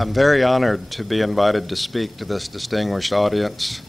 I'm very honored to be invited to speak to this distinguished audience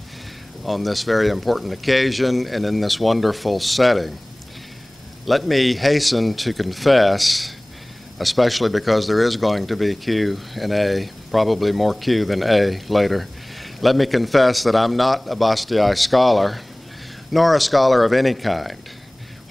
on this very important occasion and in this wonderful setting. Let me hasten to confess, especially because there is going to be Q and A, probably more Q than A later. Let me confess that I'm not a Bastiat scholar, nor a scholar of any kind.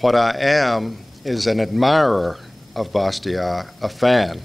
What I am is an admirer of Bastiat, a fan.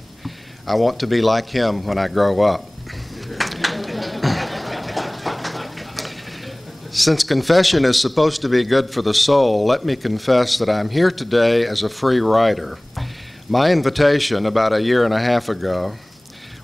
I want to be like him when I grow up. Since confession is supposed to be good for the soul, let me confess that I'm here today as a free writer. My invitation about a year and a half ago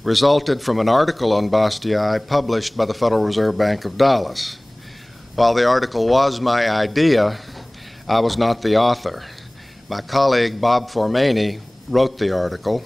resulted from an article on Bastiat published by the Federal Reserve Bank of Dallas. While the article was my idea, I was not the author. My colleague Bob Formaini wrote the article.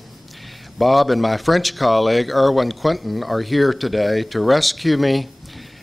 Bob and my French colleague Erwan Quintin are here today to rescue me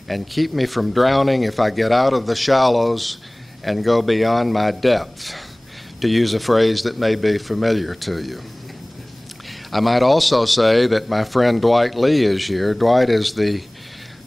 and keep me from drowning if I get out of the shallows and go beyond my depth, to use a phrase that may be familiar to you. I might also say that my friend Dwight Lee is here. Dwight is the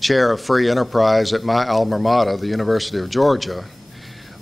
chair of free enterprise at my alma mater, the University of Georgia.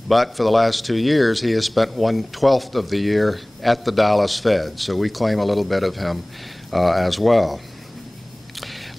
But for the last two years, he has spent one twelfth of the year at the Dallas Fed, so we claim a little bit of him uh, as well.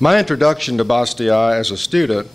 My introduction to Bastiat as a student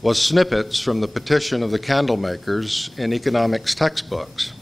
was snippets from the petition of the candlemakers in economics textbooks.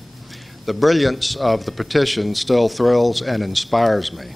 The brilliance of the petition still thrills and inspires me.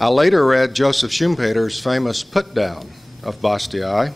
I later read Joseph Schumpeter's famous putdown of Bastiat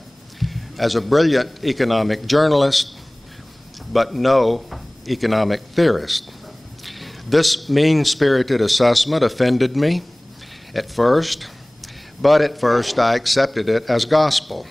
as a brilliant economic journalist, but no economic theorist. This mean spirited assessment offended me at first but at first I accepted it as gospel.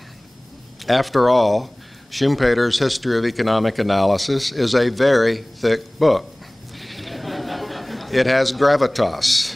After all, Schumpeter's History of Economic Analysis is a very thick book. it has gravitas.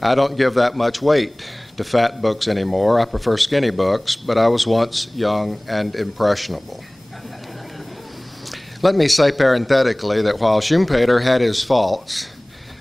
I don't give that much weight to fat books anymore. I prefer skinny books, but I was once young and impressionable. Let me say parenthetically that while Schumpeter had his faults,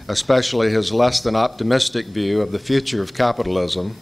especially his less than optimistic view of the future of capitalism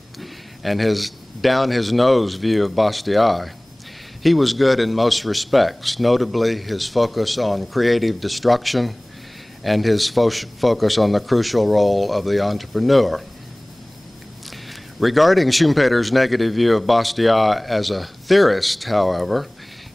and his down his nose view of Bastiat. He was good in most respects, notably his focus on creative destruction and his fo- focus on the crucial role of the entrepreneur. Regarding Schumpeter's negative view of Bastiat as a theorist, however,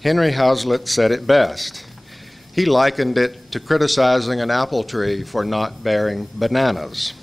Henry Hazlitt said it best. He likened it to criticizing an apple tree for not bearing bananas.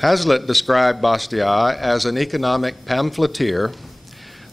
Hazlitt described Bastiat as an economic pamphleteer,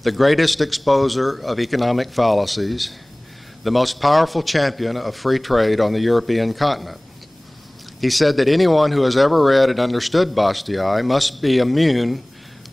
the greatest exposer of economic fallacies, the most powerful champion of free trade on the European continent. He said that anyone who has ever read and understood Bastiat must be immune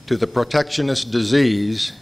to the protectionist disease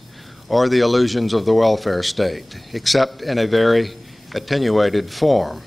or the illusions of the welfare state, except in a very attenuated form.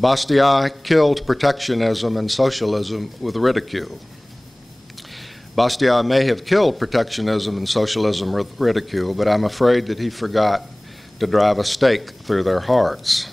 Bastiat killed protectionism and socialism with ridicule. Bastiat may have killed protectionism and socialism with ridicule, but I'm afraid that he forgot to drive a stake through their hearts.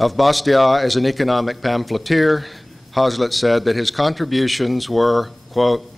Of Bastiat as an economic pamphleteer, Hazlitt said that his contributions were, quote,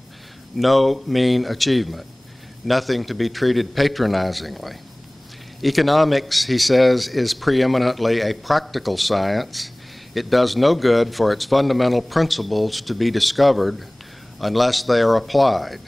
no mean achievement, nothing to be treated patronizingly. Economics, he says, is preeminently a practical science. It does no good for its fundamental principles to be discovered unless they are applied,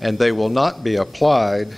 and they will not be applied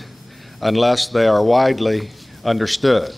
unless they are widely understood.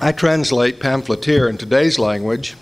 I translate pamphleteer in today's language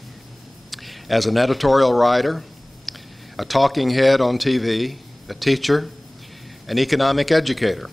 as an editorial writer, a talking head on TV, a teacher, an economic educator.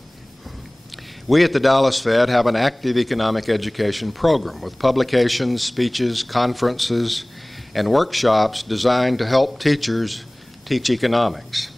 We at the Dallas Fed have an active economic education program with publications, speeches, conferences, and workshops designed to help teachers teach economics.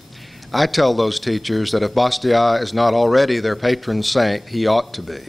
I tell those teachers that if Bastiat is not already their patron saint, he ought to be.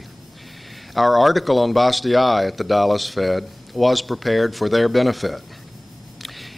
Our article on Bastiat at the Dallas Fed was prepared for their benefit.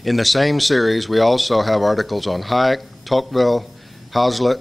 In the same series, we also have articles on Hayek, Tocqueville, Hazlitt,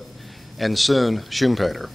and soon Schumpeter.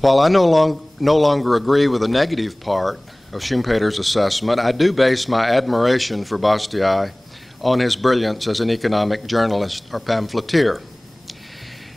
While I no, long, no longer agree with the negative part of Schumpeter's assessment, I do base my admiration for Bastiat on his brilliance as an economic journalist or pamphleteer.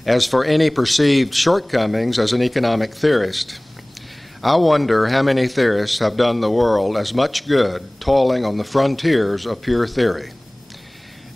As for any perceived shortcomings as an economic theorist, I wonder how many theorists have done the world as much good toiling on the frontiers of pure theory.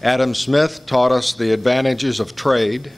Adam Smith taught us the advantages of trade.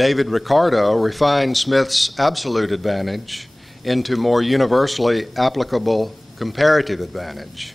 David Ricardo refined Smith's absolute advantage into more universally applicable comparative advantage.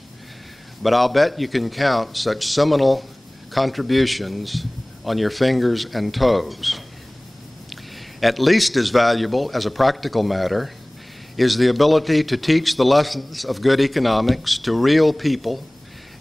But I'll bet you can count such seminal contributions on your fingers and toes. At least as valuable as a practical matter is the ability to teach the lessons of good economics to real people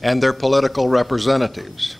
and their political representatives,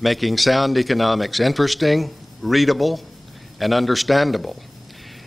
making sound economics interesting, readable, and understandable,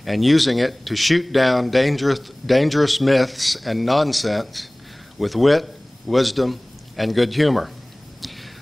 and using it to shoot down dangerous, dangerous myths and nonsense with wit, wisdom, and good humor.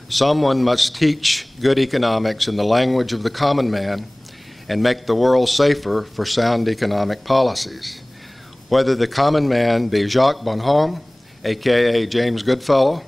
Someone must teach good economics in the language of the common man and make the world safer for sound economic policies. Whether the common man be Jacques Bonhomme, aka James Goodfellow,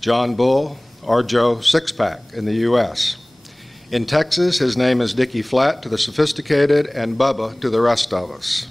John Bull, or Joe Sixpack in the U.S. In Texas, his name is Dickie Flat to the sophisticated and Bubba to the rest of us.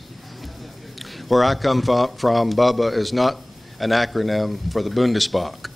Where I come from, Bubba is not an acronym for the Bundesbank.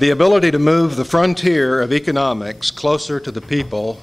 The ability to move the frontier of economics closer to the people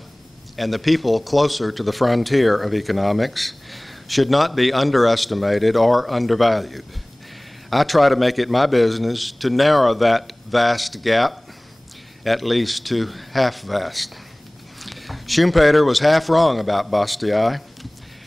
and the people closer to the frontier of economics should not be underestimated or undervalued. I try to make it my business to narrow that vast gap, at least to half vast. Schumpeter was half wrong about Bastiat,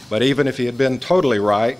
but even if he had been totally right,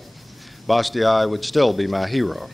Bastiat would still be my hero.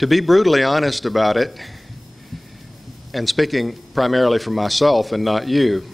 To be brutally honest about it, and speaking primarily for myself and not you,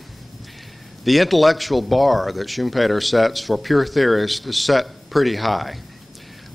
the intellectual bar that Schumpeter sets for pure theorists is set pretty high.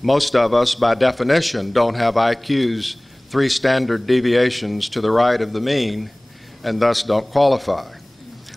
Most of us, by definition, don't have IQs three standard deviations to the right of the mean and thus don't qualify.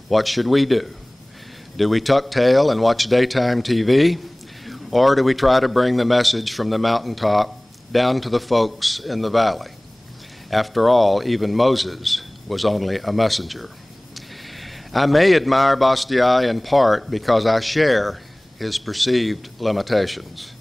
What should we do? Do we tuck tail and watch daytime TV? Or do we try to bring the message from the mountaintop down to the folks in the valley? After all, even Moses was only a messenger. I may admire Bastiat in part because I share his perceived limitations.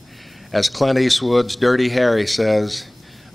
As Clint Eastwood's Dirty Harry says,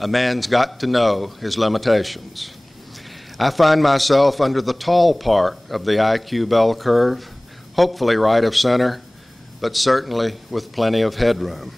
a man's got to know his limitations. I find myself under the tall part of the IQ bell curve, hopefully right of center, but certainly with plenty of headroom.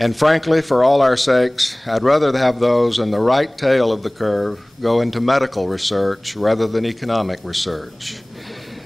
And frankly, for all our sakes, I'd rather have those in the right tail of the curve go into medical research rather than economic research.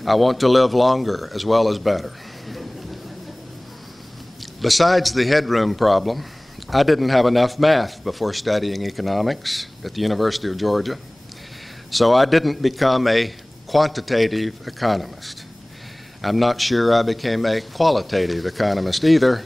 I want to live longer as well as better. Besides the headroom problem, I didn't have enough math before studying economics at the University of Georgia, so I didn't become a quantitative economist. I'm not sure I became a qualitative economist either,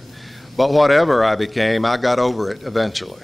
but whatever I became, I got over it eventually.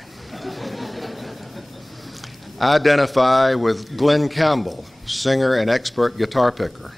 I identify with Glen Campbell, singer and expert guitar picker.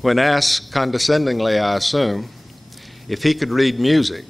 When asked condescendingly, I assume, if he could read music,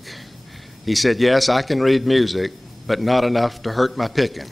he said, Yes, I can read music, but not enough to hurt my picking.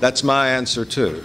That's my answer, too.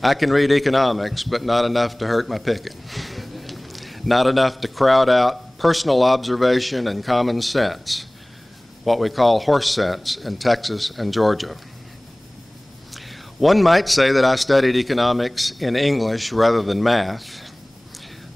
I can read economics, but not enough to hurt my picking. Not enough to crowd out personal observation and common sense, what we call horse sense in Texas and Georgia. One might say that I studied economics in English rather than math,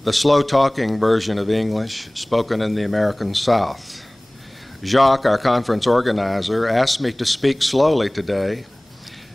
the slow talking version of English spoken in the American South. Jacques, our conference organizer, asked me to speak slowly today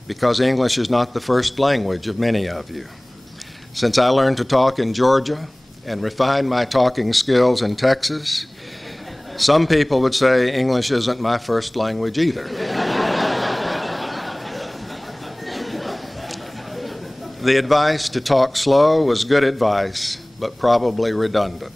because English is not the first language of many of you. Since I learned to talk in Georgia, and refine my talking skills in Texas. Some people would say English isn't my first language either. the advice to talk slow was good advice, but probably redundant.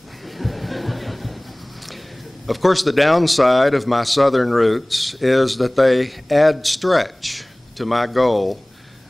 Of course, the downside of my southern roots is that they add stretch to my goal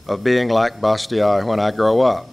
of being like Bastiat when I grow up.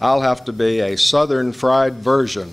I'll have to be a southern fried version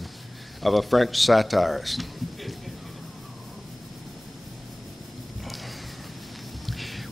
of a French satirist.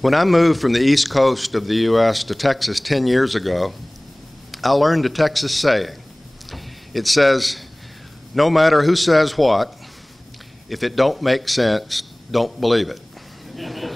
When I moved from the east coast of the U.S. to Texas 10 years ago, I learned a Texas saying. It says, no matter who says what, if it don't make sense, don't believe it.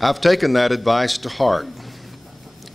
I've taken that advice to heart.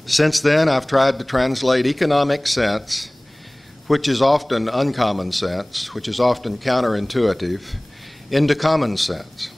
Since then, I've tried to translate economic sense, which is often uncommon sense, which is often counterintuitive, into common sense.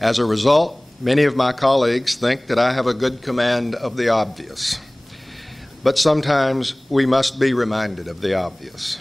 As a result, many of my colleagues think that I have a good command of the obvious. But sometimes we must be reminded of the obvious.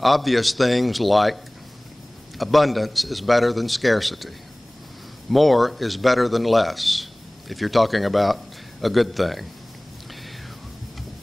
Obvious things like abundance is better than scarcity, more is better than less, if you're talking about a good thing.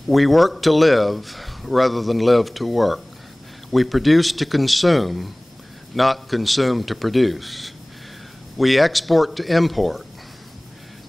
We work to live rather than live to work. We produce to consume, not consume to produce. We export to import,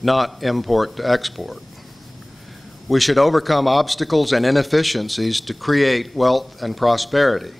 not import to export. We should overcome obstacles and inefficiencies to create wealth and prosperity,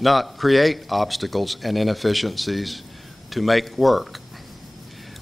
not create obstacles and inefficiencies to make work.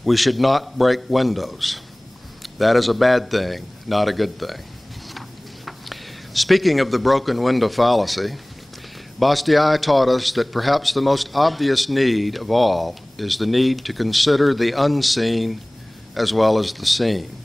We should not break windows. That is a bad thing, not a good thing. Speaking of the broken window fallacy, Bastiat taught us that perhaps the most obvious need of all is the need to consider the unseen as well as the seen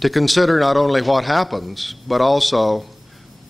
to consider not only what happens, but also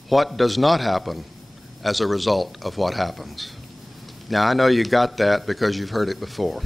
what does not happen as a result of what happens. Now, I know you got that because you've heard it before.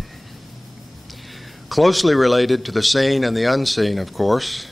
Closely related to the seen and the unseen, of course,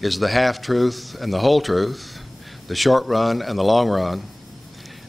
is the half truth and the whole truth, the short run and the long run,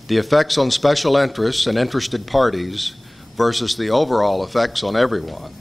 the effects on special interests and interested parties versus the overall effects on everyone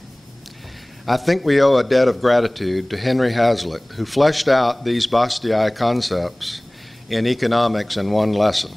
I think we owe a debt of gratitude to Henry Hazlitt, who fleshed out these Bastiat concepts in economics in one lesson.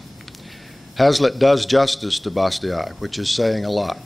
Hazlitt does justice to Bastiat, which is saying a lot.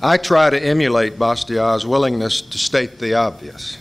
I try to emulate Bastiat's willingness to state the obvious.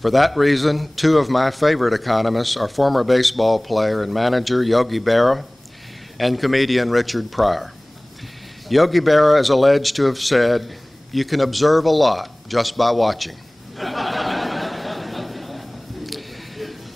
For that reason, two of my favorite economists are former baseball player and manager Yogi Berra and comedian Richard Pryor. Yogi Berra is alleged to have said, you can observe a lot just by watching.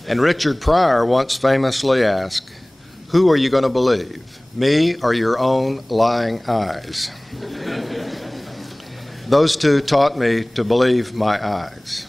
and Richard Pryor once famously asked, Who are you going to believe, me or your own lying eyes? Those two taught me to believe my eyes.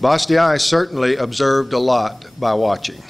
Bastiat certainly observed a lot by watching.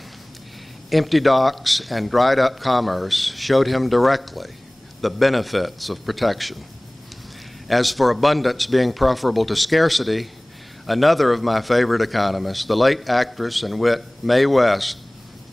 Empty docks and dried up commerce showed him directly the benefits of protection. As for abundance being preferable to scarcity, another of my favorite economists, the late actress and wit Mae West,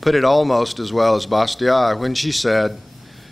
put it almost as well as Bastiat when she said,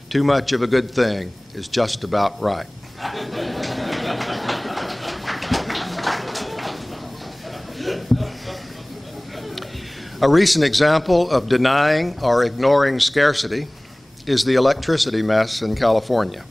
Too much of a good thing is just about right. a recent example of denying or ignoring scarcity is the electricity mess in California.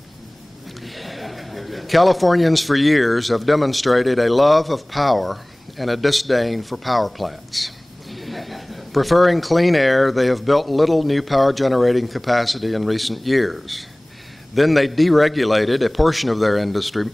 Californians for years have demonstrated a love of power and a disdain for power plants. Preferring clean air, they have built little new power generating capacity in recent years. Then they deregulated a portion of their industry,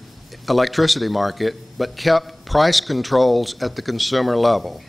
electricity market, but kept price controls at the consumer level.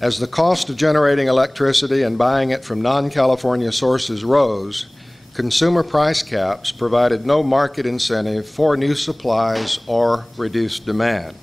As the cost of generating electricity and buying it from non California sources rose, consumer price caps provided no market incentive for new supplies or reduced demand.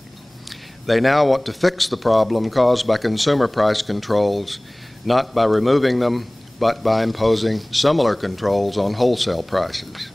They now want to fix the problem caused by consumer price controls, not by removing them, but by imposing similar controls on wholesale prices.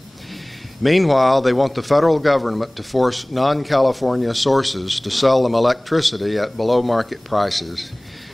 Meanwhile, they want the federal government to force non California sources to sell them electricity at below market prices,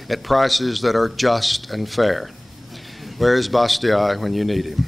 at prices that are just and fair. Where is Bastiat when you need him?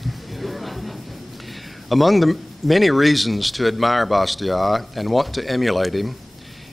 Among the many reasons to admire Bastiat and want to emulate him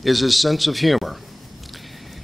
is his sense of humor.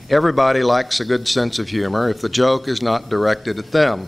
Everybody likes a good sense of humor if the joke is not directed at them.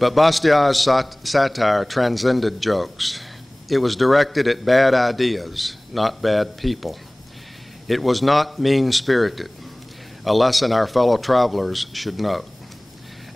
But Bastiat's sat- satire transcended jokes. It was directed at bad ideas, not bad people. It was not mean spirited, a lesson our fellow travelers should note.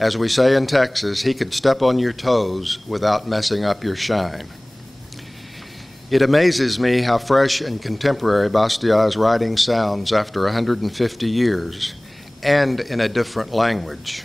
As we say in Texas, he could step on your toes without messing up your shine. It amazes me how fresh and contemporary Bastiat's writing sounds after 150 years and in a different language.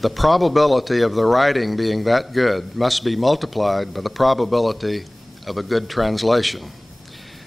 The probability of the writing being that good must be multiplied by the probability of a good translation.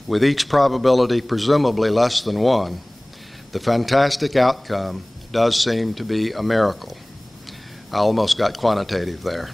With each probability presumably less than one, the fantastic outcome does seem to be a miracle. I almost got quantitative there.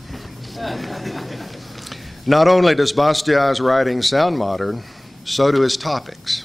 Not only does Bastiat's writing sound modern, so do his topics.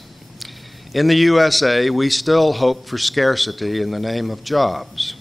In the USA, we still hope for scarcity in the name of jobs.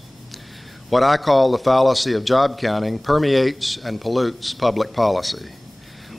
What I call the fallacy of job counting permeates and pollutes public policy.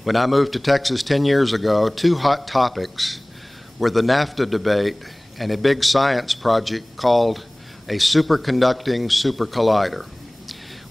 When I moved to Texas 10 years ago, two hot topics were the NAFTA debate and a big science project called a superconducting super collider,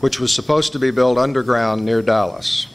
which was supposed to be built underground near Dallas.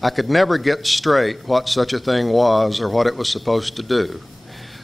I could never get straight what such a thing was or what it was supposed to do.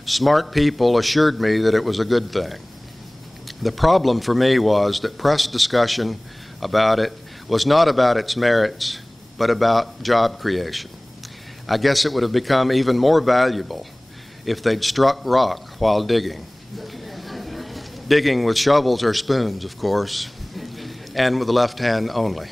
Smart people assured me that it was a good thing. The problem for me was that press discussion about it was not about its merits, but about job creation. I guess it would have become even more valuable if they'd struck rock while digging. digging with shovels or spoons, of course, and with the left hand only.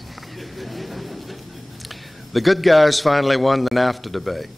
The good guys finally won the NAFTA debate.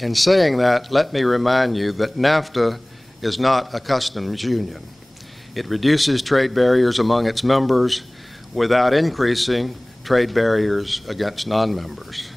In saying that, let me remind you that NAFTA is not a customs union. It reduces trade barriers among its members without increasing trade barriers against non members.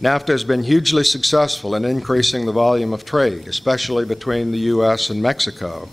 NAFTA has been hugely successful in increasing the volume of trade, especially between the U.S. and Mexico,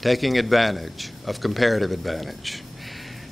taking advantage of comparative advantage.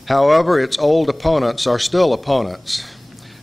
However, its old opponents are still opponents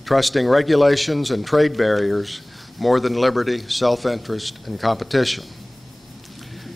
trusting regulations and trade barriers more than liberty, self interest, and competition.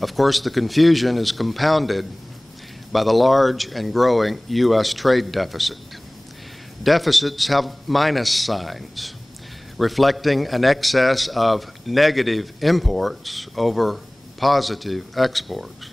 Of course, the confusion is compounded by the large and growing U.S. trade deficit. Deficits have minus signs, reflecting an excess of negative imports over positive exports.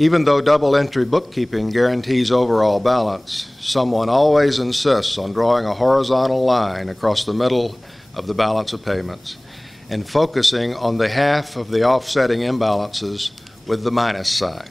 Even though double entry bookkeeping guarantees overall balance, someone always insists on drawing a horizontal line across the middle of the balance of payments and focusing on the half of the offsetting imbalances with the minus sign.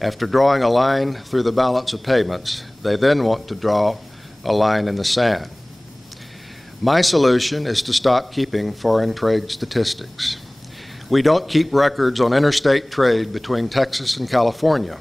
After drawing a line through the balance of payments, they then want to draw a line in the sand. My solution is to stop keeping foreign trade statistics. We don't keep records on interstate trade between Texas and California,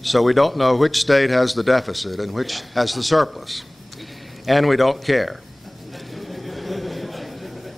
so we don't know which state has the deficit and which has the surplus. And we don't care.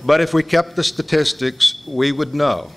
But if we kept the statistics, we would know,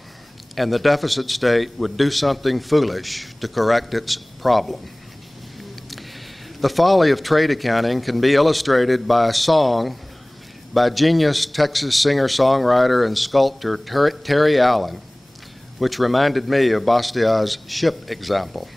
and the deficit state would do something foolish to correct its problem. The folly of trade accounting can be illustrated by a song by genius Texas singer songwriter and sculptor Ter- Terry Allen, which reminded me of Bastiat's ship example.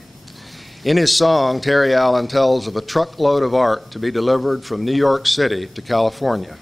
In his song, Terry Allen tells of a truckload of art to be delivered from New York City to California.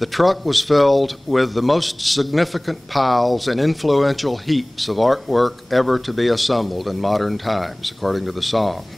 The truck was filled with the most significant piles and influential heaps of artwork ever to be assembled in modern times, according to the song.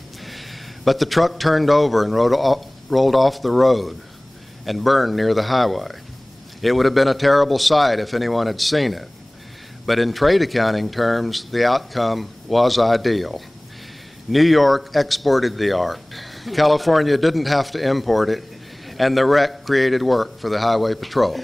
But the truck turned over and rolled off the road, and burned near the highway. It would have been a terrible sight if anyone had seen it. But in trade accounting terms, the outcome was ideal. New York exported the art. California didn't have to import it, and the wreck created work for the Highway Patrol.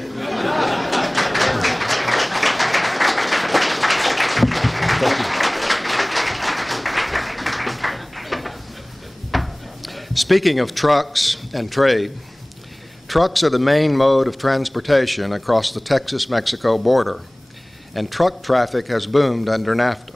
Speaking of trucks and trade, Trucks are the main mode of transportation across the Texas Mexico border, and truck traffic has boomed under NAFTA.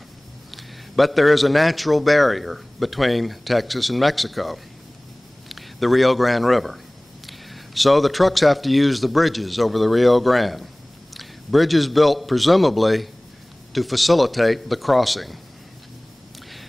But there is a natural barrier between Texas and Mexico the Rio Grande River. So the trucks have to use the bridges over the Rio Grande. Bridges built presumably to facilitate the crossing.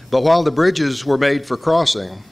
But while the bridges were made for crossing,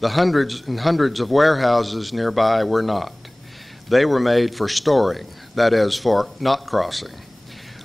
the hundreds and hundreds of warehouses nearby were not. They were made for storing, that is, for not crossing,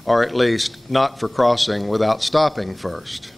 or at least not for crossing without stopping first.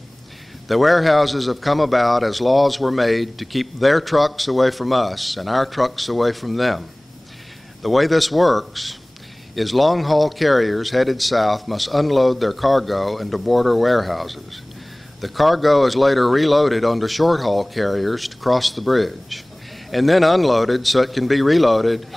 The warehouses have come about as laws were made to keep their trucks away from us and our trucks away from them. The way this works is long haul carriers headed south must unload their cargo into border warehouses. The cargo is later reloaded onto short haul carriers to cross the bridge, and then unloaded so it can be reloaded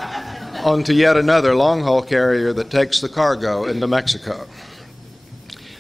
onto yet another long haul carrier that takes the cargo into Mexico.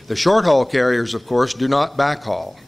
The short haul carriers, of course, do not backhaul.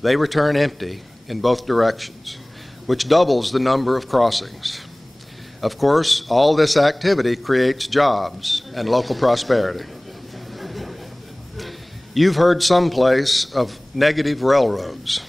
They return empty in both directions, which doubles the number of crossings. Of course, all this activity creates jobs and local prosperity. You've heard someplace of negative railroads.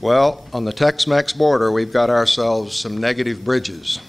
Well, on the Tex Mex border, we've got ourselves some negative bridges.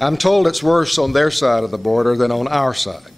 I'm told it's worse on their side of the border than on our side.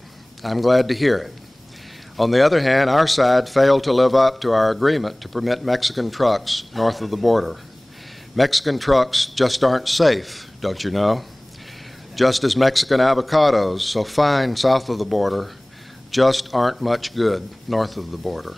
I'm glad to hear it. On the other hand, our side failed to live up to our agreement to permit Mexican trucks north of the border. Mexican trucks just aren't safe, don't you know? Just as Mexican avocados, so fine south of the border, just aren't much good north of the border.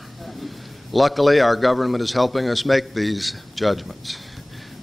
Luckily, our government is helping us make these judgments.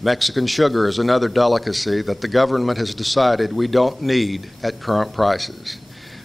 Mexican sugar is another delicacy that the government has decided we don't need at current prices.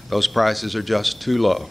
Those prices are just too low.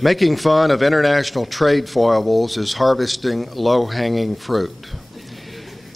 Making fun of international trade foibles is harvesting low hanging fruit.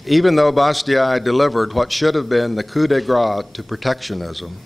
Even though Bastiat delivered what should have been the coup de grace to protectionism,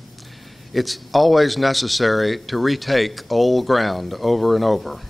it's always necessary to retake old ground over and over.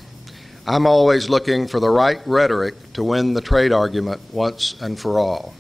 I'm always looking for the right rhetoric to win the trade argument once and for all.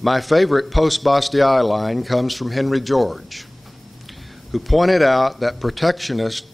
My favorite post Bastiat line comes from Henry George, who pointed out that protectionists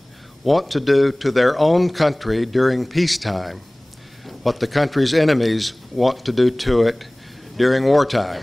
want to do to their own country during peacetime what the country's enemies want to do to it during wartime.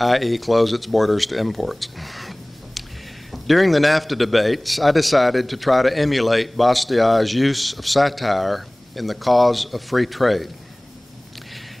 i.e., close its borders to imports. During the NAFTA debates, I decided to try to emulate Bastiat's use of satire in the cause of free trade.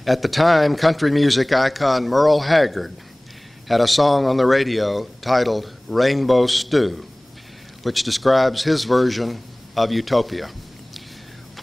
At the time, country music icon Merle Haggard had a song on the radio titled Rainbow Stew, which describes his version of utopia.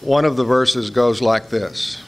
One of the verses goes like this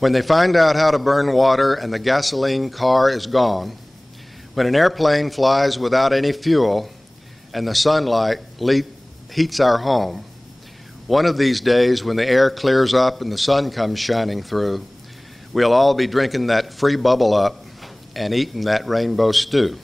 when they find out how to burn water and the gasoline car is gone, when an airplane flies without any fuel and the sunlight le- heats our home, one of these days when the air clears up and the sun comes shining through, we'll all be drinking that free bubble up and eating that rainbow stew.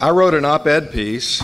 I wrote an op ed piece,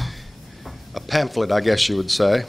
a pamphlet, I guess you would say,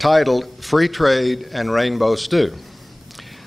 titled Free Trade and Rainbow Stew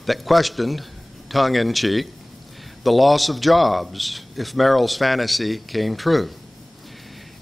that questioned, tongue in cheek, the loss of jobs if Merle's fantasy came true.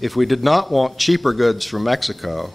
If we did not want cheaper goods from Mexico,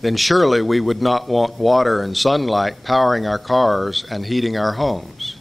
then surely we would not want water and sunlight powering our cars and heating our homes.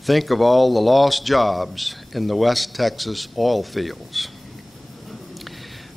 Think of all the lost jobs in the West Texas oil fields.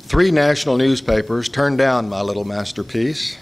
Three national newspapers turned down my little masterpiece,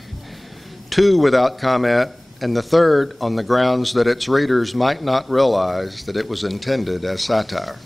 two without comment and the third on the grounds that its readers might not realize that it was intended as satire.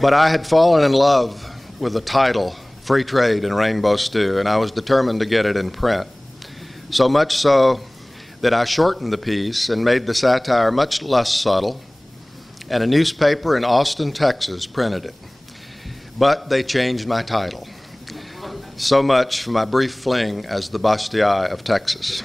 but I had fallen in love with the title, Free Trade and Rainbow Stew, and I was determined to get it in print. So much so that I shortened the piece and made the satire much less subtle, and a newspaper in Austin, Texas printed it but they changed my title. So much for my brief fling as the Bastiat of Texas.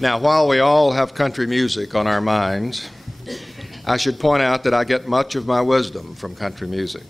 Now, while we all have country music on our minds, I should point out that I get much of my wisdom from country music.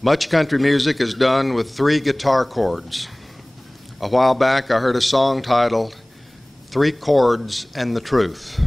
Much country music is done with three guitar chords. A while back, I heard a song titled Three Chords and the Truth.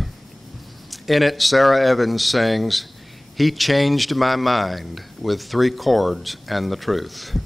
In it, Sara Evans sings, he changed my mind with three chords and the truth.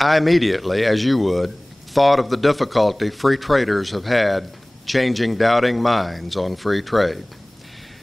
I immediately, as you would, thought of the difficulty free traders have had changing doubting minds on free trade.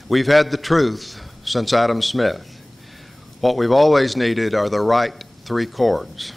We've had the truth since Adam Smith. What we've always needed are the right three chords.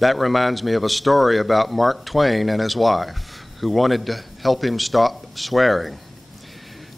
That reminds me of a story about Mark Twain and his wife, who wanted to help him stop swearing.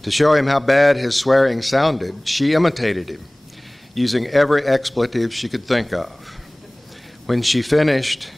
To show him how bad his swearing sounded, she imitated him, using every expletive she could think of. When she finished,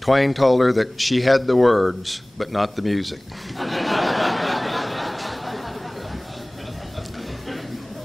Twain told her that she had the words, but not the music.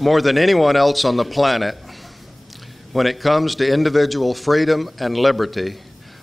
More than anyone else on the planet, when it comes to individual freedom and liberty,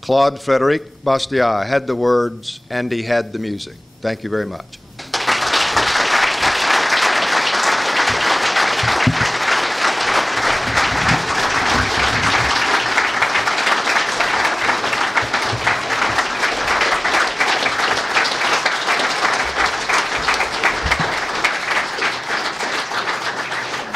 Claude Frederic Bastiat had the words and he had the music. Thank you very much.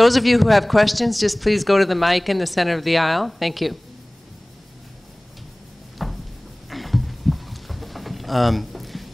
Those of you who have questions, just please go to the mic in the center of the aisle. Thank you. Um,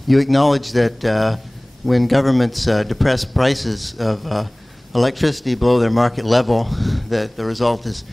you acknowledge that uh, when governments uh, depress prices of uh, electricity below their market level, that the result is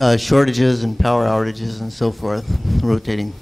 uh, shortages and power outages and so forth, rotating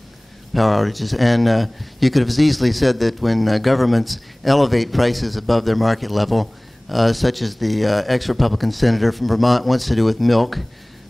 power outages. And uh, you could have easily said that when uh, governments elevate prices above their market level, uh, such as the uh, ex-Republican senator from Vermont wants to do with milk.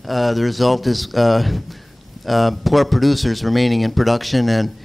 Uh, the result is poor producers remaining in production and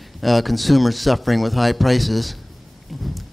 consumers suffering with high prices.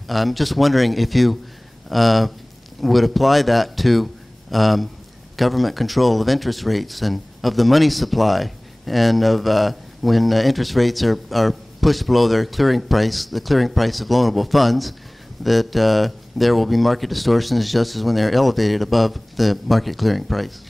I'm just wondering if you would apply that to um, government control of interest rates and of the money supply and of uh, when uh, interest rates are, are pushed below their clearing price, the clearing price of loanable funds, that uh, there will be market distortions just as when they're elevated above the market clearing price.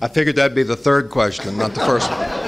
I figured that'd be the third question, not the first one.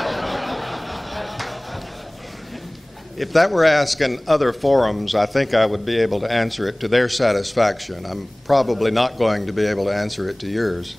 If that were asked in other forums, I think I would be able to answer it to their satisfaction. I'm probably not going to be able to answer it to yours.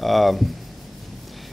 Um,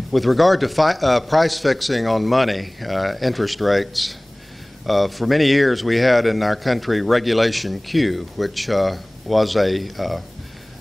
with regard to fi- uh, price fixing on money, uh, interest rates, uh, for many years, we had in our country Regulation Q, which uh, was a, uh,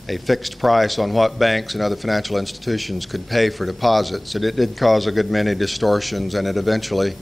a fixed price on what banks and other financial institutions could pay for deposits. And it did cause a good many distortions, and it eventually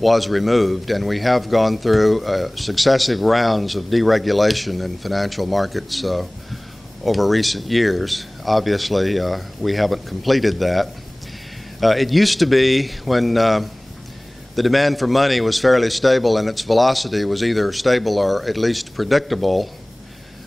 was removed. And we have gone through uh, successive rounds of deregulation in financial markets uh, over recent years. Obviously, uh, we haven't completed that. it used to be when the demand for money was fairly stable and its velocity was either stable or at least predictable,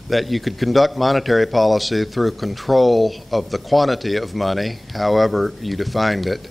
that you could conduct monetary policy through control of the quantity of money, however you defined it.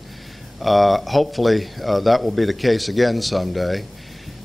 Uh, hopefully, uh, that will be the case again someday.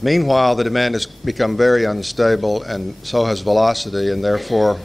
Meanwhile, the demand has become very unstable, and so has velocity, and therefore,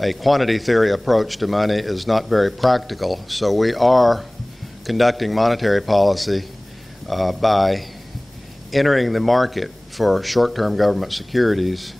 a quantity theory approach to money is not very practical. So, we are conducting monetary policy uh, by entering the market for short-term government securities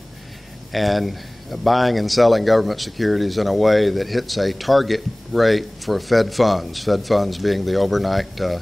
and buying and selling government securities in a way that hits a target rate for Fed funds, Fed funds being the overnight uh,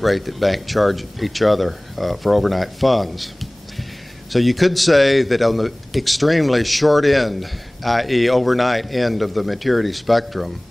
rate that banks charge each other uh, for overnight funds. So you could say that on the extremely short end, i.e., overnight end of the maturity spectrum,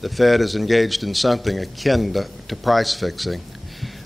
the Fed is engaged in something akin to, to price fixing.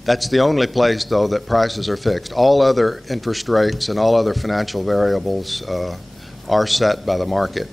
That's the only place, though, that prices are fixed. All other interest rates and all other financial variables uh, are set by the market.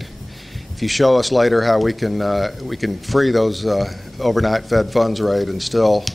If you show us later how we can uh, we can free those uh, overnight Fed funds rate and still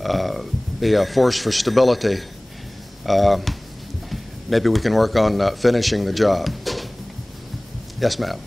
uh, be a force for stability, uh, maybe we can work on uh, finishing the job. Yes, ma'am.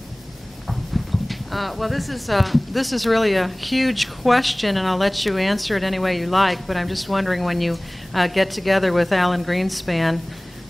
Well, this is, this is really a huge question, and I'll let you answer it any way you like, but I'm just wondering when you uh, get together with Alan Greenspan,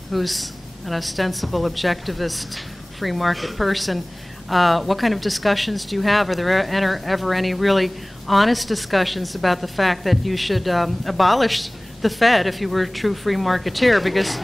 who's an ostensible objectivist free market person, uh, what kind of discussions do you have? Are there ever any really honest discussions about the fact that you should um, abolish the Fed if you were a true free marketeer? Because you,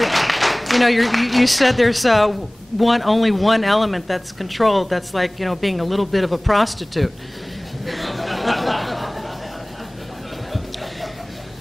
know, you, you know, you you said there's uh, one only one element that's controlled. That's like you know being a little bit of a prostitute.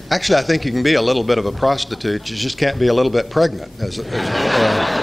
Actually, I think you can be a little bit of a prostitute. You just can't be a little bit pregnant. As, as, uh,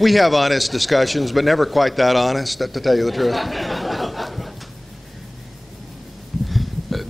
we have honest discussions, but never quite that honest, to tell you the truth.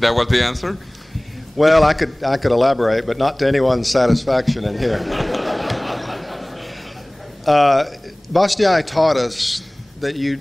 That was the answer? Well, I could, I could elaborate, but not to anyone's satisfaction in here. Uh, Bastiat taught us that you,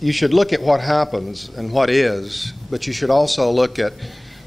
you should look at what happens and what is, but you should also look at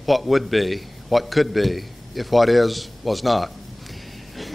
what would be, what could be, if what is was not.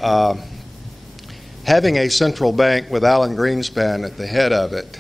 Uh, having a central bank with Alan Greenspan at the head of it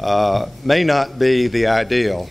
uh, may not be the ideal,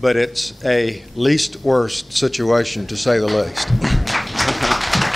but it's a least worst situation to say the least.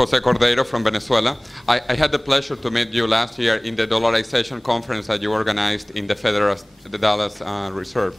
Jose Cordeiro from Venezuela. I, I, had the pleasure to meet you last year in the dollarization conference that you organized in the Federal the Dallas uh, Reserve.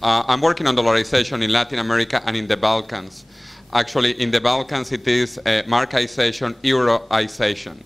Uh, I'm working on dollarization in Latin America and in the Balkans. Actually, in the Balkans, it is uh, markization, euroization.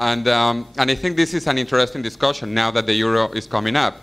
And, um, and I think this is an interesting discussion now that the euro is coming up.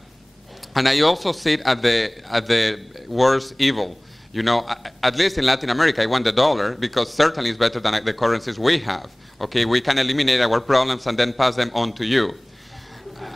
And I also see it at the, at the worst evil. You know, at least in Latin America, I want the dollar because certainly it's better than the currencies we have. Okay, we can eliminate our problems and then pass them on to you.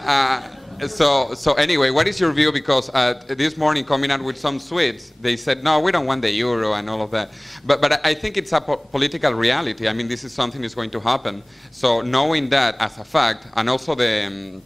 Uh, so, so anyway, what is your view? Because uh, this morning, coming out with some Swedes, they said, no, we don't want the euro and all of that. But, but I think it's a po political reality. I mean, this is something that's going to happen. So knowing that as a fact, and also the, um,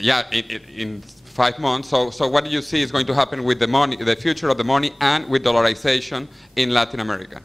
yeah, in, in five months. So, so what do you see is going to happen with the money, the future of the money, and with dollarization in Latin America?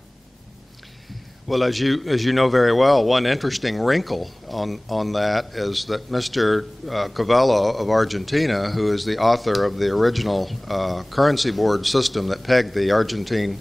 Well, as you, as you know very well, one interesting wrinkle on, on that is that Mr. Uh, Cavallo of Argentina, who is the author of the original uh, currency board system that pegged the Argentine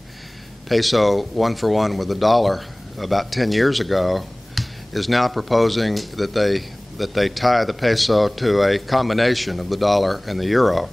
peso one for one with the dollar about 10 years ago, is now proposing that they, that they tie the peso to a combination of the dollar and the euro.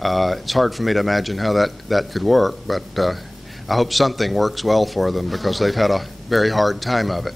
Uh, it's hard for me to imagine how that, that could work, but uh, I hope something works well for them because they've had a very hard time of it.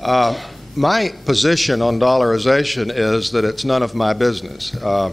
Uh, my position on dollarization is that it's none of my business. Uh,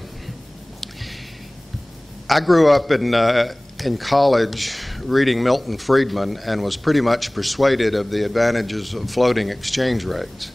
I grew up in, uh, in college reading Milton Friedman and was pretty much persuaded of the advantages of floating exchange rates.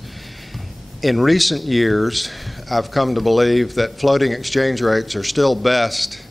In recent years, I've come to believe that floating exchange rates are still best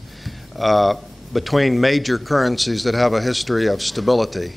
uh, between major currencies that have a history of stability.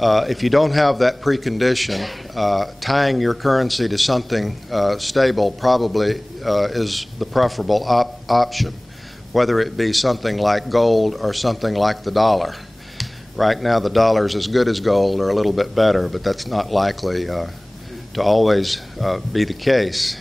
Uh, if you don't have that precondition, uh, tying your currency to something uh, stable probably uh, is the preferable op option, whether it be something like gold or something like the dollar. Right now, the dollar is as good as gold or a little bit better, but that's not likely uh, to always uh, be the case.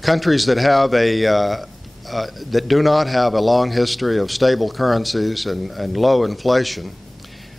Countries that have a uh, that do not have a long history of stable currencies and, and low inflation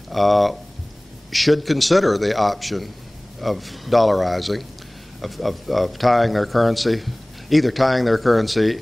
uh, should consider the option of dollarizing, of, of, of, tying their currency, either tying their currency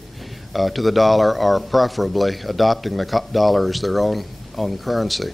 uh, to the dollar or preferably adopting the dollar as their own, own currency.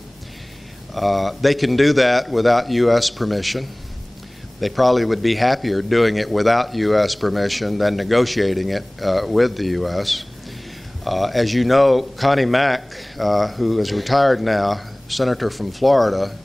Uh, they can do that without U.S. permission. They probably would be happier doing it without U.S. permission than negotiating it uh, with the U.S. Uh, as you know, Connie Mack, uh, who is retired now, senator from Florida,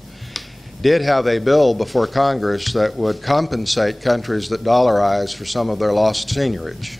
did have a bill before Congress that would compensate countries that dollarize for some of their lost seigniorage.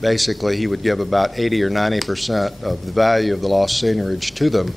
Basically, he would give about 80 or 90 percent of the value of the lost seigniorage to them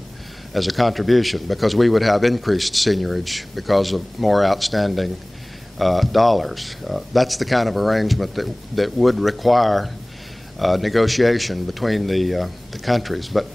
as a contribution because we would have increased seigniorage because of more outstanding dollars. Uh, that's the kind of arrangement that, that would require uh, negotiation between the, uh, the countries. But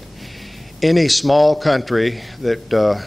any small country that uh,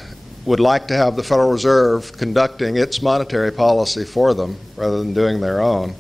would like to have the Federal Reserve conducting its monetary policy for them rather than doing their own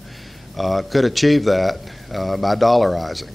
uh, could achieve that by dollarizing.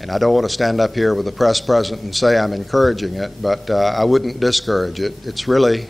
And I don't want to stand up here with the press present and say I'm encouraging it, but I wouldn't discourage it. It's really,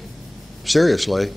seriously,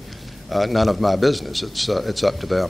uh, none of my business. It's, uh, it's up to them.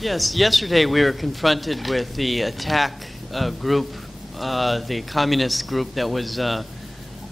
Yes, yesterday we were confronted with the attack uh, group, uh, the communist group that was uh,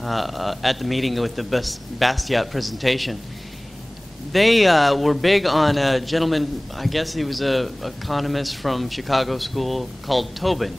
uh, at the meeting with the Bastiat presentation. They were big on a gentleman, I guess he was an economist from Chicago School called Tobin.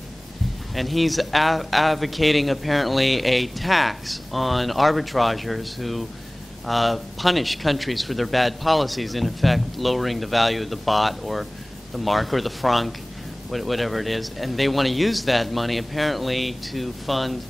And he's advocating apparently a tax on arbitrageurs who uh, punish countries for their bad policies, in effect lowering the value of the baht or the mark or the franc whatever it is, and they want to use that money apparently to fund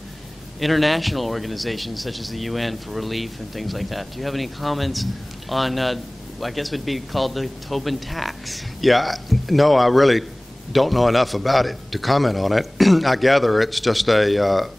international organizations such as the UN for relief and things like that. Do you have any comments on, uh, I guess would be called the Tobin tax? Yeah, no, I really don't know enough about it to comment on it. I gather it's just a, uh,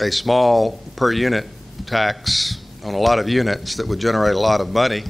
a small per unit tax on a lot of units that would generate a lot of money.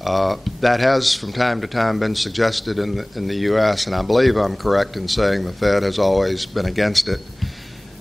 Uh, That has from time to time been suggested in, the- in the U.S., and I believe I'm correct in saying the Fed has always been against it.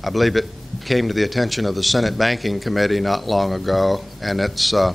I believe it came to the attention of the Senate Banking Committee not long ago, and its uh,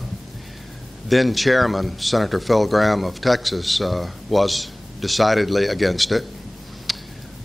then chairman, Senator Phil Gramm of Texas, uh, was decidedly against it.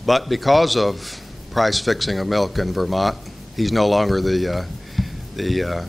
But because of price fixing of milk in Vermont, he's no longer the, uh, the, uh,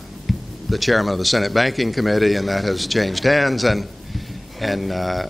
the chairman of the Senate Banking Committee, and that has changed hands, and, and uh,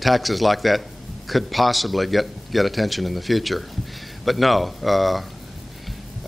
taxes like that could possibly get, get attention in the future. But no, uh,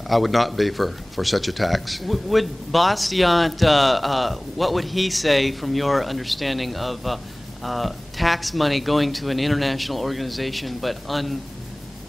I would not be for, for such a tax. Would Bastiat, uh, uh, what would he say from your understanding of uh, uh, tax money going to an international organization but un,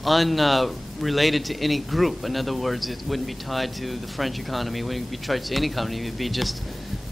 unrelated to any group? In other words, it wouldn't be tied to the French economy, it wouldn't be tied to any economy, it would be just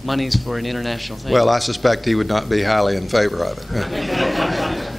monies for an international thing? Well, I suspect he would not be highly in favor of it.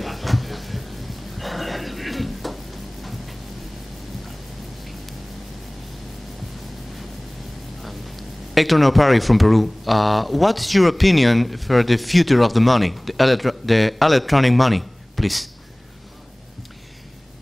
Hector Nopari from Peru. Uh, what's your opinion for the future of the money, the, electro- the electronic money, please?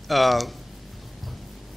Uh,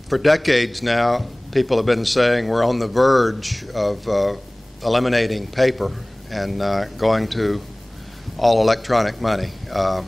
For decades now, people have been saying we're on the verge of uh, eliminating paper and uh, going to all electronic money. Um,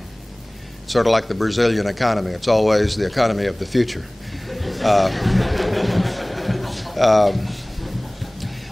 Sort of like the Brazilian economy. It's always the economy of the future. Uh, um,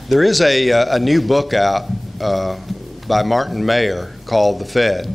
There is a, uh, a new book out by Martin Mayer called The Fed.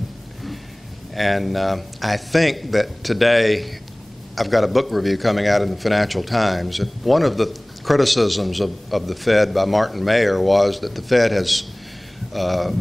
And um, I think that today I've got a book review coming out in the Financial Times. One of the criticisms of, of the Fed by Martin Mayer was that the Fed has, uh,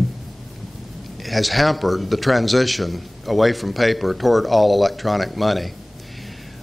has hampered the transition away from paper toward all electronic money.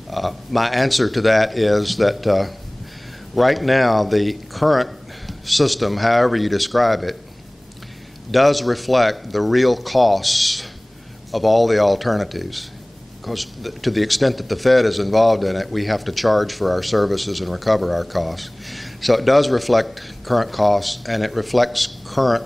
Uh, my answer to that is that uh, right now, the current system, however you describe it, does reflect the real costs of all the alternatives. Because to the extent that the Fed is involved in it, we have to charge for our services and recover our costs. So it does reflect current costs, and it reflects current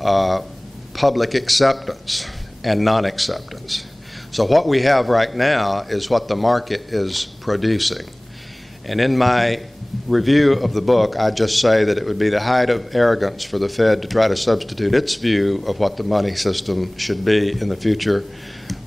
uh, public acceptance and non-acceptance. So what we have right now is what the market is producing. And in my review of the book, I just say that it would be the height of arrogance for the Fed to try to substitute its view of what the money system should be in the future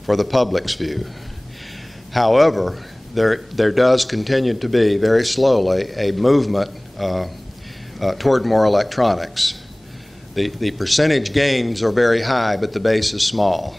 for the public's view. However, there, there does continue to be, very slowly, a movement uh, uh, toward more electronics. The, the percentage gains are very high, but the base is small.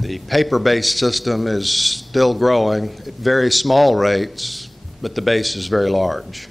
The paper-based system is still growing at very small rates, but the base is very large.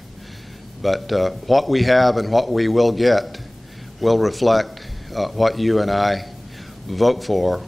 But uh, what we have and what we will get will reflect uh, what you and I vote for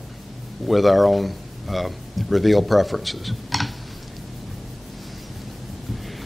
with our own uh, revealed preferences.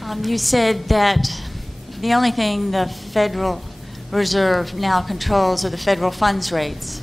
Um, You said that the only thing the Federal Reserve now controls are the federal funds rates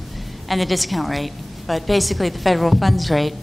and the discount rate, but basically the federal funds rate,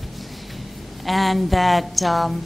and that, um,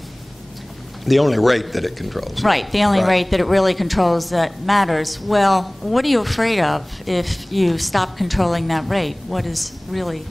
The only rate that it controls. right, the only Right. rate that it really controls that matters. Well, what are you afraid of if you stop controlling that rate? What is really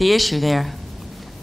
the issue there?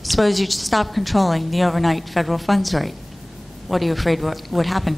Suppose you stop controlling the overnight federal funds rate. What are you afraid what would happen?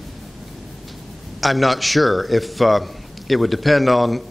I'm not sure. If, uh, it would depend on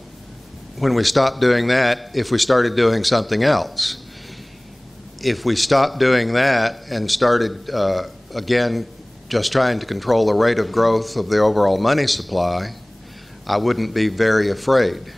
when we stopped doing that, if we started doing something else. If we stopped doing that and started, uh, again, just trying to control the rate of growth of the overall money supply, I wouldn't be very afraid.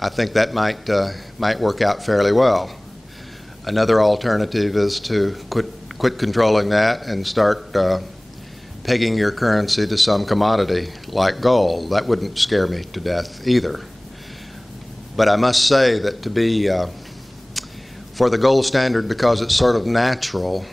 I think that might, uh, might work out fairly well. Another alternative is to quit, quit controlling that and start uh, pegging your currency to some commodity like gold. That wouldn't scare me to death either. But I must say that to be uh, for the gold standard because it's sort of natural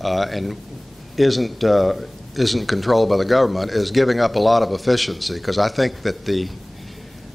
uh, and isn't, uh, isn't controlled by the government is giving up a lot of efficiency because I think that the,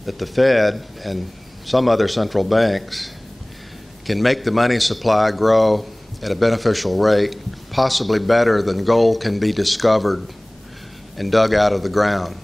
that the Fed and some other central banks can make the money supply grow at a beneficial rate, possibly better than gold can be discovered and dug out of the ground.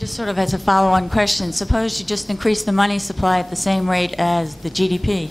Just sort of as a follow-on question, suppose you just increase the money supply at the same rate as the GDP,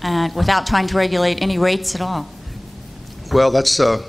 and without trying to regulate any rates at all? Well, that's, uh,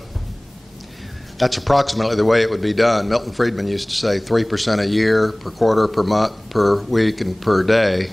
that's approximately the way it would be done. Milton Friedman used to say 3% a year, per quarter, per month, per week, and per day.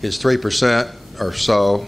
Is 3% or so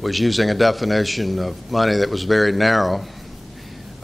was using a definition of money that was very narrow.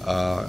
Uh,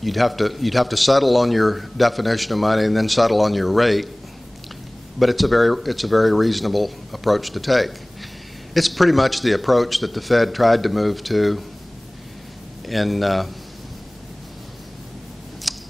you'd have to you'd have to settle on your definition of money and then settle on your rate. But it's a very it's a very reasonable approach to take. It's pretty much the approach that the Fed tried to move to in uh,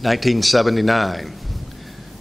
1979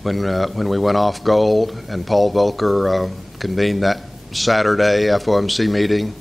when uh, when we went off gold and Paul Volcker uh, convened that Saturday FOMC meeting.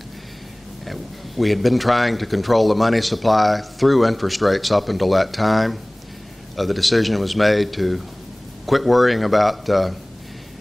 We had been trying to control the money supply through interest rates up until that time. Uh, the decision was made to quit worrying about uh,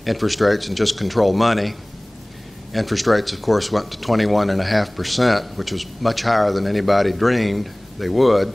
interest rates and just control money. Interest rates, of course, went to 21.5%, which was much higher than anybody dreamed they would.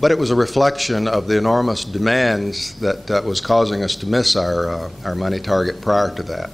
But it was a reflection of the enormous demands that uh, was causing us to miss our, uh, our money target prior to that.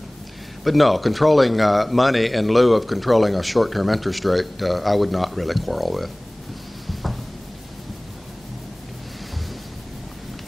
But no, controlling uh, money in lieu of controlling a short-term interest rate, uh, I would not really quarrel with.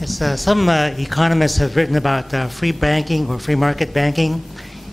Yes, uh, some uh, economists have written about uh, free banking or free market banking,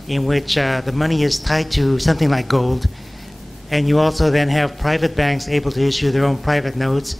in which uh, the money is tied to something like gold, and you also then have private banks able to issue their own private notes,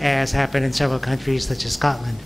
as happened in several countries such as Scotland.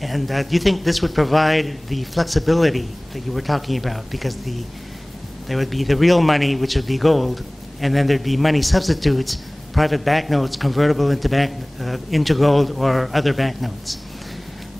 And uh, do you think this would provide the flexibility that you were talking about? Because the there would be the real money, which would be gold, and then there'd be money substitutes, private banknotes convertible into bank uh, into gold or other banknotes.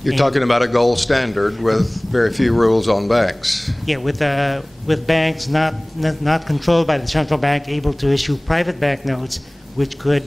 You're And- talking about a gold standard with very few rules on banks. Yeah, with uh, with banks not, not not controlled by the central bank, able to issue private banknotes, which could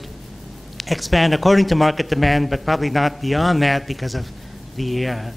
expand according to market demand, but probably not beyond that because of the uh,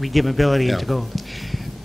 redeemability Yeah. into gold.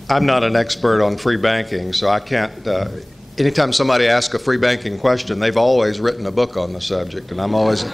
I'm not an expert on free banking, so I can't. Uh, anytime somebody asks a free banking question, they've always written a book on the subject, and I'm always,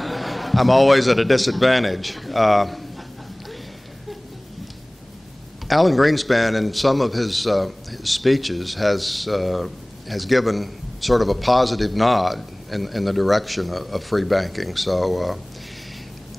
I'm always at a disadvantage. Uh, Alan Greenspan, in some of his, uh, his speeches, has uh, has given sort of a positive nod in, in the direction of, of free banking. So, uh,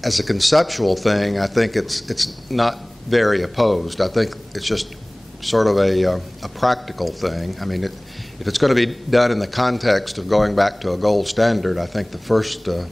as a conceptual thing, I think it's it's not very opposed. I think it's just sort of a, uh, a practical thing. I mean, it, if it's going to be done in the context of going back to a gold standard, I think the first uh,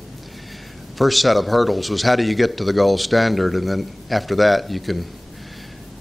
first set of hurdles was how do you get to the gold standard, and then after that you can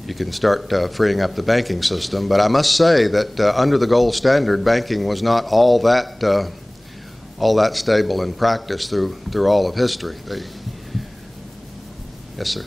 you can start uh, freeing up the banking system. But I must say that uh, under the gold standard, banking was not all that uh, all that stable in practice through through all of history. They, yes, sir.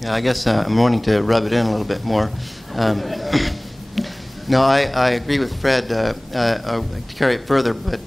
Yeah, I guess uh, I'm wanting to rub it in a little bit more. Um, no, I, I agree with Fred uh, uh, to carry it further, but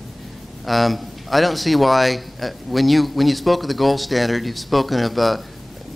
um, I don't see why, uh, when, you, when you spoke of the gold standard, you've spoken of uh,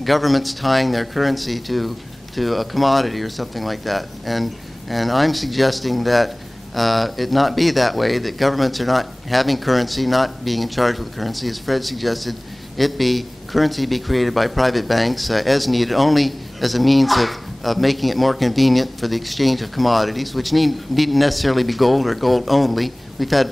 governments tying their currency to, to a commodity or something like that. And, and I'm suggesting that uh, it not be that way, that governments are not having currency, not being in charge of the currency, as Fred suggested, it be currency be created by private banks uh, as needed, only as a means of, of making it more convenient for the exchange of commodities, which need, needn't necessarily be gold or gold only. We've had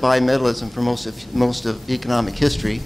bimetallism for most of, most of economic history,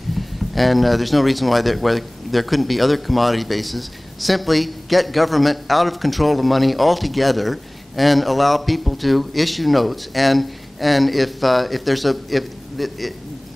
and uh, there's no reason why there, why there couldn't be other commodity bases. Simply get government out of control of money altogether and allow people to issue notes. And, and if, uh, if, there's a, if,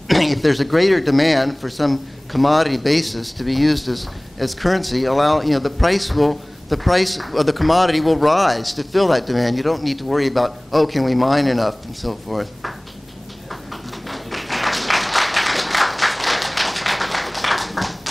if there's a greater demand for some commodity basis to be used as, as currency, allow, you know, the price will, the price of the commodity will rise to fill that demand. You don't need to worry about, oh, can we mine enough and so forth.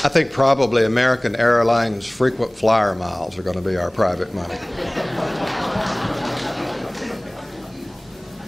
I think probably American Airlines frequent flyer miles are going to be our private money.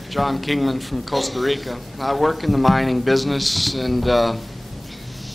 John Kingman from Costa Rica. I work in the mining business, and uh,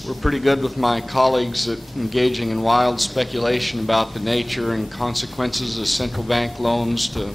we're pretty good with my colleagues at engaging in wild speculation about the nature and consequences of central bank loans to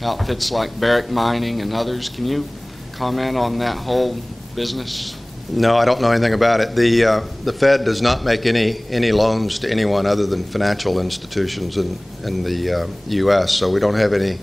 outfits like Barrick Mining and others. Can you comment on that whole business? No, I don't know anything about it. The, uh, the Fed does not make any, any loans to anyone other than financial institutions in, in the uh, U.S., so we don't have any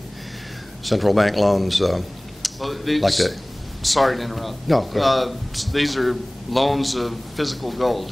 central bank loans uh, Well, these- like that. Sorry to interrupt. No, go ahead. Uh, These are loans of physical gold.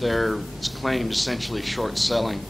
They're it's claimed essentially short selling.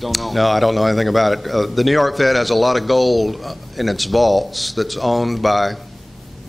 Don't know. No, I don't know anything about it. Uh, The New York Fed has a lot of gold uh, in its vaults that's owned by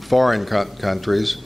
foreign co- countries.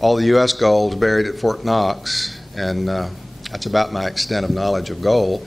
All the U.S. gold is buried at Fort Knox, and uh, that's about my extent of knowledge of gold.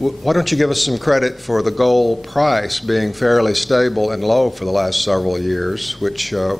Wh- Why don't you give us some credit for the gold price being fairly stable and low for the last several years, which uh,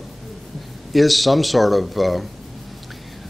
is some sort of uh,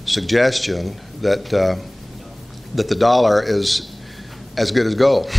suggestion that, uh, that the dollar is as good as gold.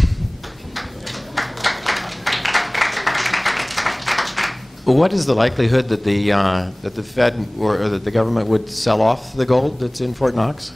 What is the likelihood that the, uh, that the Fed or that the government would sell off the gold that's in Fort Knox?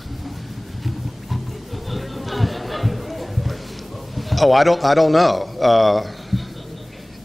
Oh, I don't, I don't know. Uh,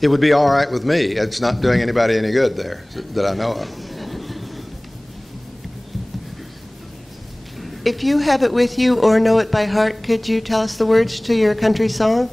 It would be all right with me. It's not doing anybody any good there that I know of. If you have it with you or know it by heart, could you tell us the words to your country song?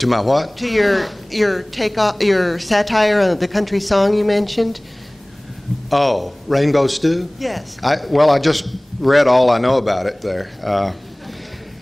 To my what? To your your take off your satire on the country song you mentioned? Oh, Rainbow Stew? Yes. I, well, I just read all I know about it there. Uh,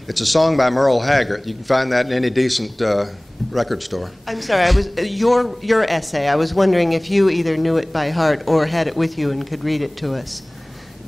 It's a song by Merle Haggard. You can find that in any decent uh, record store. I'm sorry. I was uh, your your essay. I was wondering if you either knew it by heart or had it with you and could read it to us.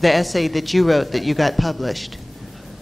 The essay that you wrote that you got published.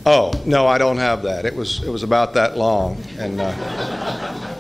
Oh, no, I don't have that. It was, it was about that long. And uh,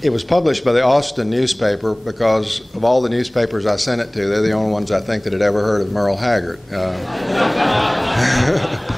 it was published by the Austin newspaper because of all the newspapers I sent it to, they're the only ones I think that had ever heard of Merle Haggard. Uh,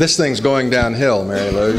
this thing's going downhill, Mary Lou.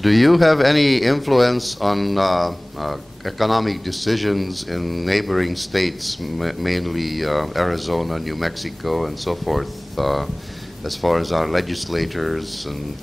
Do you have any influence on uh, uh, economic decisions in neighboring states, ma- mainly uh, Arizona, New Mexico, and so forth, uh, as far as our legislators and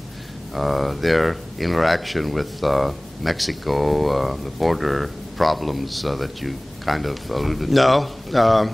uh, their interaction with uh, Mexico, uh, the border problems uh, that you kind of alluded to? No. Um,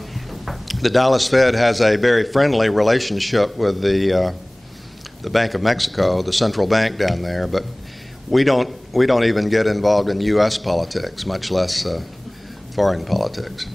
the Dallas Fed has a very friendly relationship with the, uh, the Bank of Mexico, the central bank down there, but we don't, we don't even get involved in U.S. politics, much less uh, foreign politics.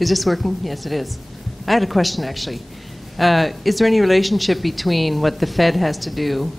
Is this working? Yes, it is. I had a question, actually. Uh, Is there any relationship between what the Fed has to do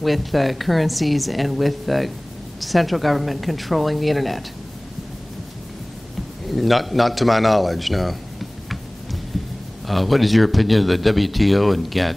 with uh, currencies and with the central government controlling the internet? Not, not to my knowledge, no. Uh, What is your opinion of the WTO and GATT?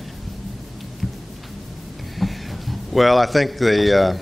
Well, I think the, uh,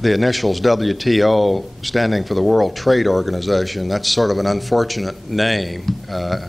the initials WTO standing for the World Trade Organization, that's sort of an unfortunate name. Uh,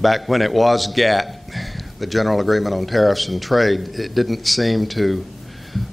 back when it was GATT, the General Agreement on Tariffs and Trade, it didn't seem to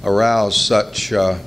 arouse such uh,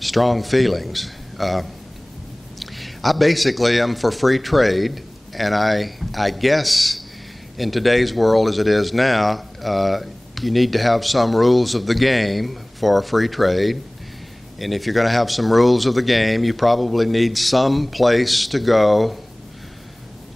strong feelings. I basically am for free trade, and I, I guess in today's world as it is now, uh, you need to have some rules of the game for free trade. And if you're going to have some rules of the game, you probably need some place to go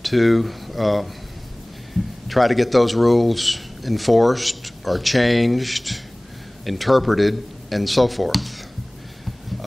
to uh, try to get those rules enforced or changed, interpreted, and so forth.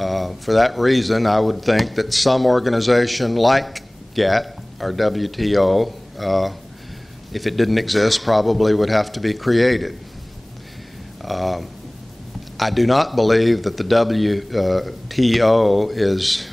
Uh, for that reason, I would think that some organization like GATT or WTO, uh, if it didn't exist, probably would have to be created. Um, I do not believe that the WTO is,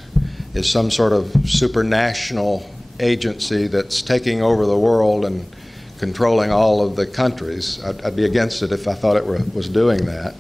is some sort of supranational agency that's taking over the world and controlling all of the countries. I'd, I'd be against it if I thought it were, was doing that.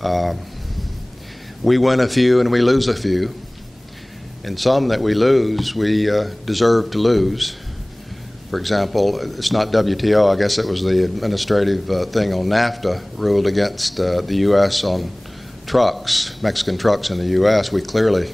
Um, we win a few and we lose a few. And some that we lose, we uh, deserve to lose. For example, it's not WTO, I guess it was the administrative uh, thing on NAFTA ruled against uh, the U.S. on trucks, Mexican trucks in the U.S. We clearly,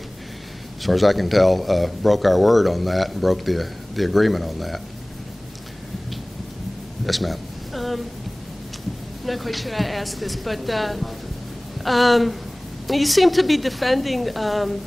as far as I can tell, uh, broke our word on that and broke the, the agreement on that. Yes, ma'am. Um, I'm not quite sure I to ask this, but uh, um, you seem to be defending um,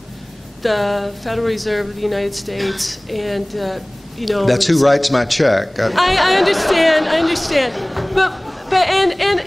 the Federal Reserve of the United States, and uh, you know. That's who writes my check. I- I, I understand. I understand. But but and and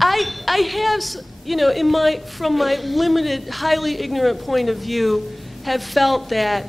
I I have you know in my from my limited, highly ignorant point of view, have felt that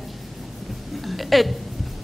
at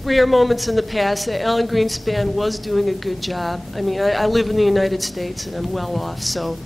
rare moments in the past that Alan Greenspan was doing a good job. I mean, I, I live in the United States and I'm well off, so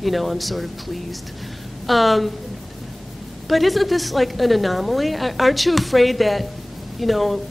you know I'm sort of pleased. Um, but isn't this like an anomaly? Aren't you afraid that, you know,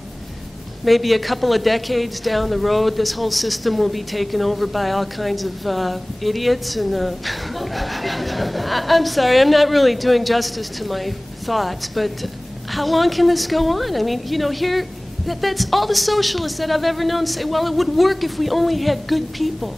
maybe a couple of decades down the road, this whole system will be taken over by all kinds of uh, idiots? And uh, I'm sorry, I'm not really doing justice to my thoughts, but how long can this go on? I mean, you know, here, that, that's all the socialists that I've ever known say, well, it would work if we only had good people.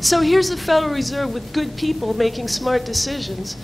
So here's the Federal Reserve with good people making smart decisions.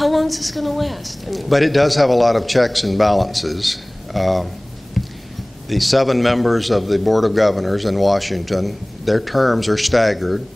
How long is this going to last? I mean, But it does have a lot of checks and balances. Um, The seven members of the Board of Governors in Washington, their terms are staggered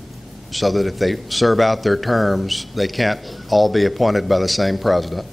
so that if they serve out their terms, they can't all be appointed by the same president.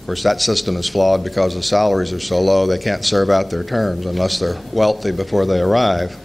Of course, that system is flawed because the salaries are so low, they can't serve out their terms unless they're wealthy before they arrive.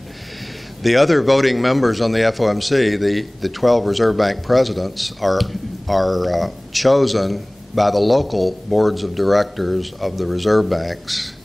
The other voting members on the FOMC, the, the 12 Reserve Bank presidents, are, are uh, chosen by the local boards of directors of the reserve banks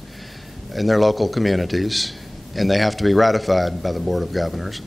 in their local communities, and they have to be ratified by the Board of Governors.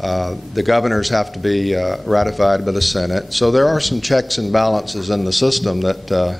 Uh, The governors have to be uh, ratified by the Senate. So there are some checks and balances in the system that, uh,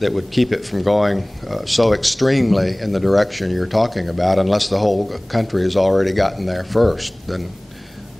that would keep it from going uh, so extremely in the direction you're talking about, unless the whole country has already gotten there first, then,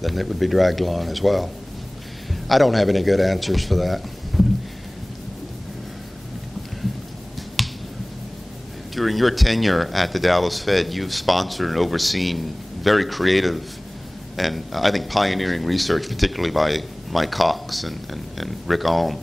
then it would be dragged along as well. I don't have any good answers for that. During your tenure at the Dallas Fed, you've sponsored and overseen very creative and I think pioneering research, particularly by Mike Cox and, and, and Rick Alm,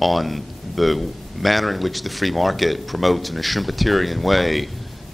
on the manner in which the free market promotes in a Schumpeterian way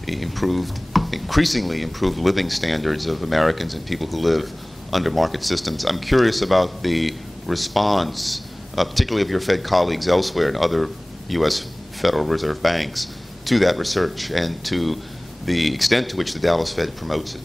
improved, increasingly improved living standards of Americans and people who live under market systems. I'm curious about the response, uh, particularly of your Fed colleagues elsewhere and other U.S. Federal Reserve banks, to that research and to the extent to which the Dallas Fed promotes it.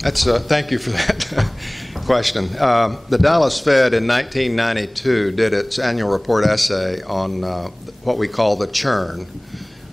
That's, uh, thank you for that question. Um, the Dallas Fed in 1992 did its annual report essay on uh, what we call the churn,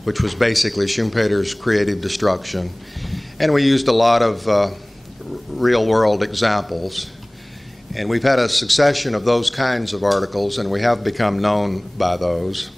which was basically Schumpeter's creative destruction. And we used a lot of uh, real world examples. And we've had a succession of those kinds of articles, and we have become known by those.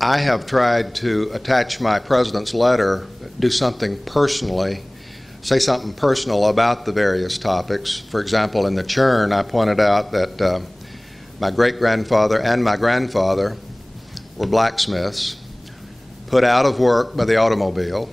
I have tried to attach my president's letter, do something personally say something personal about the various topics. For example, in the churn, I pointed out that uh, my great grandfather and my grandfather were blacksmiths, put out of work by the automobile,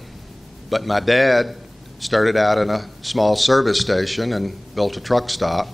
but my dad started out in a small service station and built a truck stop.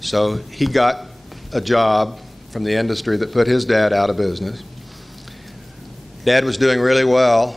So he got a job from the industry that put his dad out of business. Dad was doing really well,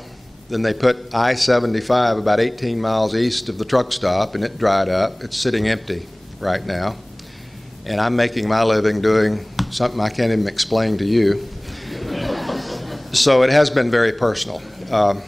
then they put I 75 about 18 miles east of the truck stop, and it dried up. It's sitting empty right now. And I'm making my living doing something I can't even explain to you. so it has been very personal. Um,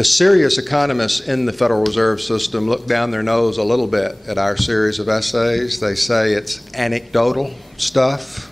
the serious economists in the Federal Reserve System look down their nose a little bit at our series of essays. They say it's anecdotal stuff.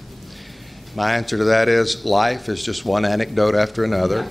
My answer to that is life is just one anecdote after another.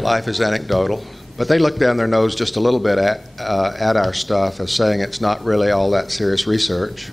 life is anecdotal. But they look down their nose just a little bit at, uh, at our stuff as saying it's not really all that serious research.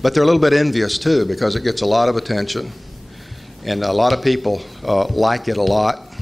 But they're a little bit envious too because it gets a lot of attention and a lot of people uh, like it a lot.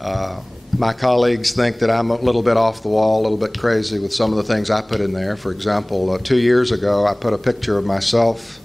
Uh, my colleagues think that I'm a little bit off the wall, a little bit crazy with some of the things I put in there. For example, uh, two years ago, I put a picture of myself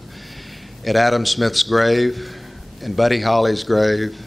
at Adam Smith's grave, and Buddy Holly's grave,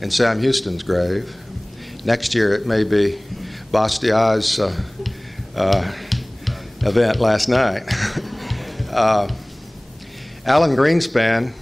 and Sam Houston's grave. Next year, it may be Bastiat's uh, uh, event last night. uh, Alan Greenspan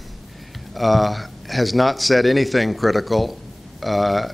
uh, has not said anything critical, uh,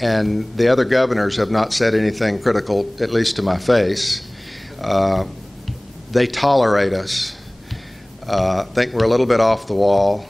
and the other governors have not said anything critical, at least to my face. Uh, they tolerate us, uh, think we're a little bit off the wall,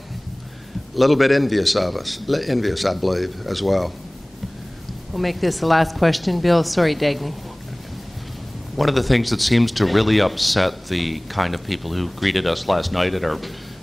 a little bit envious of us, envious, I believe, as well. We'll make this the last question. Bill, sorry, Dagny. One of the things that seems to really upset the kind of people who greeted us last night at our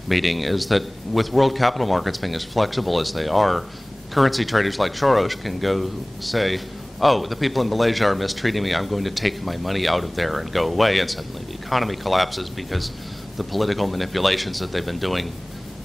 meeting is that with world capital markets being as flexible as they are, currency traders like Soros can go say, oh, the people in Malaysia are mistreating me, I'm going to take my money out of there and go away, and suddenly the economy collapses because the political manipulations that they've been doing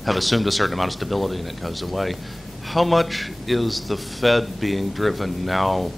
have assumed a certain amount of stability and it goes away. How much is the Fed being driven now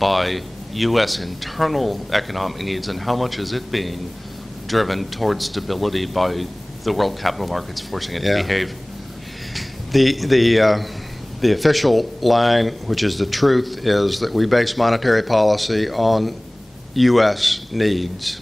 by U.S. internal economic needs, and how much is it being driven towards stability by the world capital markets forcing it Yeah. to behave? The, the, uh, the official line, which is the truth, is that we base monetary policy on U.S. needs,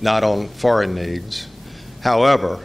not on foreign needs. However,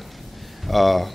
uh,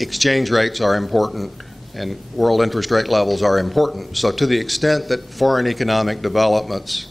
exchange rates are important and world interest rate levels are important. So to the extent that foreign economic developments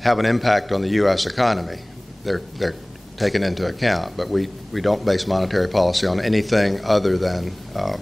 have an impact on the U.S. economy, they're, they're taken into account. But we, we don't base monetary policy on anything other than uh,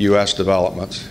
U.S. developments.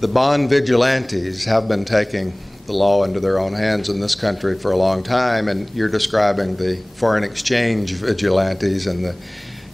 The bond vigilantes have been taking the law into their own hands in this country for a long time, and you're describing the foreign exchange vigilantes and the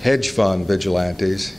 hedge fund vigilantes.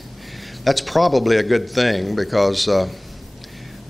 That's probably a good thing because uh,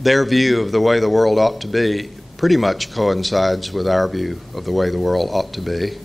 their view of the way the world ought to be pretty much coincides with our view of the way the world ought to be.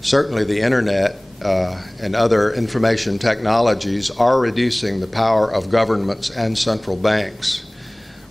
Certainly, the internet uh, and other information technologies are reducing the power of governments and central banks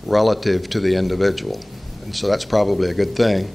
relative to the individual. And so that's probably a good thing.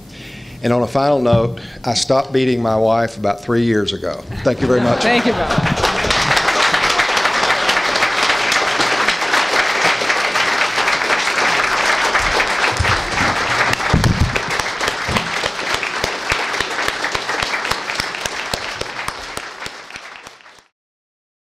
And on a final note, I stopped beating my wife about three years ago. Thank you very much. Thank you, Bill.